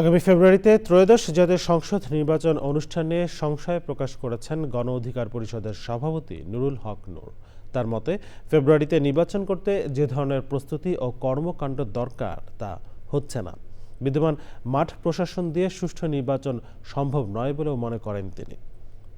আগামী ফেব্রুয়ারিতে ত্রয়োদশ জাতীয় সংসদ নির্বাচন অনুষ্ঠানে সংশয় প্রকাশ করেছেন গণ অধিকার পরিষদের সভাপতি নুরুল হক নূর। তার মতে, ফেব্রুয়ারিতে নির্বাচন করতে যে ধরনের প্রস্তুতি ও কর্মকাণ্ড দরকার তা হচ্ছে না। বিদ্যমান মাঠ প্রশাসন দিয়ে সুষ্ঠু নির্বাচন সম্ভব নয় বলেও মনে করেন তিনি।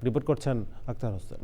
রিপোর্ট করছেন আক্তার হোসেন।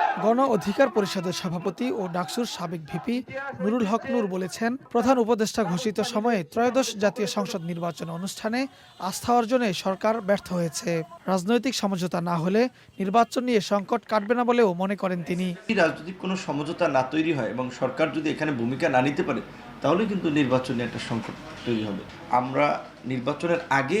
গণ অধিকার পরিষদের সভাপতি ও ডাকসুর সাবেক ভিপি নুরুল হক নূর বলেছেন প্রধান উপদেষ্টা ঘোষিত সময়ে ত্রয়োদশ জাতীয় সংসদ নির্বাচন অনুষ্ঠানে আস্থা অর্জনে সরকার ব্যর্থ হয়েছে। রাজনৈতিক সমঝোতা না হলে নির্বাচন নিয়ে সংকট কাটবে না বলেও মনে করেন তিনি। যদি রাজনৈতিক কোনো সমঝোতা না তৈরি হয় এবং সরকার যদি এখানে ভূমিকা না নিতে পারে তাহলে কিন্তু নির্বাচনে একটা সংকট তৈরি হবে। আমরা নির্বাচনের আগে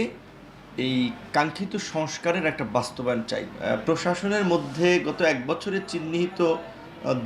এই কাঙ্ক্ষিত সংস্কারের একটা বাস্তবায়ন চাই। প্রশাসনের মধ্যে গত এক বছরে চিহ্নিত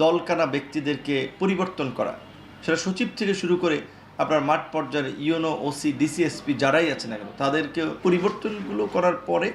দলকানা ব্যক্তিদেরকে পরিবর্তন করা। সেটা সচিব থেকে শুরু করে আপনার মাঠ পর্যায়ের ইউনো ওসি, ডিসিএসপি যারাই আছে না কেন তাদেরকে পরিবর্তনগুলো করার পরে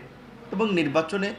এবং নির্বাচনে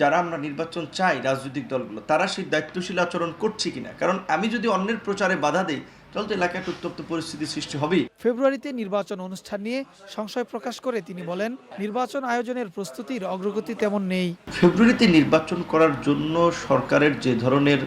যারা আমরা নির্বাচন চাই, রাজনৈতিক দলগুলো, তারা সেই দায়িত্বশীল আচরণ করছে কিনা? কারণ আমি যদি অন্যের প্রচারে বাধা দিই তাহলে তো এলাকায় একটা উত্তপ্ত পরিস্থিতি সৃষ্টি হবেই। ফেব্রুয়ারিতে নির্বাচন অনুষ্ঠান নিয়ে সংশয় প্রকাশ করে তিনি বলেন নির্বাচন আয়োজনের প্রস্তুতির অগ্রগতি তেমন নেই। ফেব্রুয়ারিতে নির্বাচন করার জন্য সরকারের যে ধরনের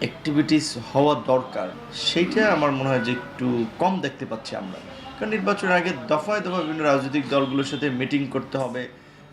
অ্যাক্টিভিটিস হওয়া দরকার সেইটা আমার মনে হয় যে একটু কম দেখতে পাচ্ছি আমরা। কারণ নির্বাচনের আগে দফায় দফায় বিভিন্ন রাজনৈতিক দলগুলোর সাথে মিটিং করতে হবে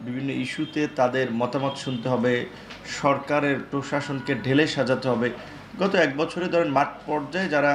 বিভিন্ন ইস্যুতে তাদের মতামত শুনতে হবে সরকারের প্রশাসনকে ঢেলে সাজাতে হবে। গত এক বছরে ধরেন মাঠ পর্যায়ে যারা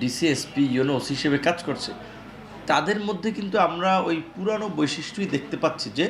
ডিসিএসপি ইউনোস হিসেবে কাজ করছে। তাদের মধ্যে কিন্তু আমরা ওই পুরানো বৈশিষ্ট্যই দেখতে পাচ্ছি যে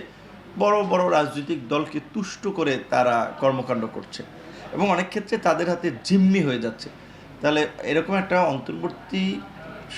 বড় বড় রাজনৈতিক দলকে তুষ্ট করে তারা কর্মকাণ্ড করছে এবং অনেক ক্ষেত্রে তাদের হাতে জিম্মি হয়ে যাচ্ছে। তাহলে এরকম একটা অন্তর্বর্তী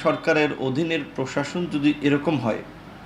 সরকারের অধীনের প্রশাসন যদি এরকম হয়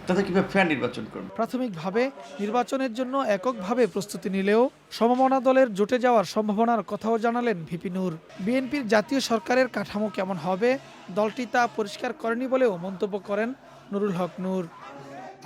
তাতে কীভাবে ফ্যান নির্বাচন করবে? প্রাথমিকভাবে নির্বাচনের জন্য এককভাবে প্রস্তুতি নিলেও সমমনা দলের জোটে যাওয়ার সম্ভাবনার কথাও জানালেন ভিপি নূর। বিএনপির জাতীয় সরকারের কাঠামো কেমন হবে, দলটি তা পরিষ্কার করেনি বলেও মন্তব্য করেন নুরুল হক নূর।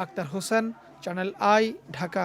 Akhtar Hossain, Channel I, Dhaka.